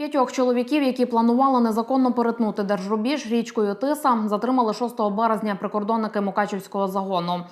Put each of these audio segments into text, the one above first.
П'ятьох чоловіків, які планували незаконно перетнути держрубіж річкою Тиса, затримали 6 березня прикордонники Мукачівського загону.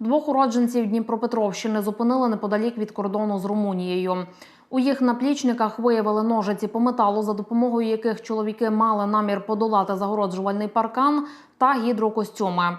Двох уродженців Дніпропетровщини зупинили неподалік від кордону з Румунією. У їх наплічниках виявили ножиці по металу, за допомогою яких чоловіки мали намір подолати загороджувальний паркан та гідрокостюми.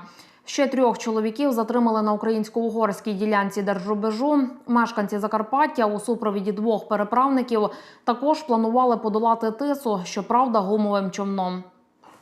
Ще трьох чоловіків затримали на українсько-угорській ділянці держрубежу. Мешканці Закарпаття у супровіді двох переправників також планували подолати тису, щоправда, гумовим човном.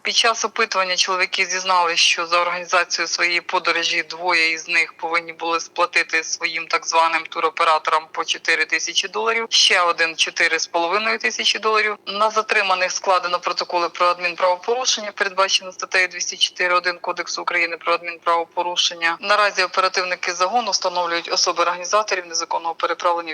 Під час опитування чоловіки зізналися, що за організацію своєї подорожі двоє із них повинні були сплатити своїм так званим туроператорам по 4 тисячі доларів, ще один 4,5 тисячі доларів. На затриманих складено протоколи про адмінправопорушення, передбачено статтею 204.1 Кодексу України про адмінправопорушення. Наразі оперативники загону встановлюють особи організаторів незаконного переправлення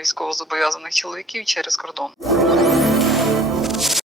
військовозобов'язаних чоловіків через кордон.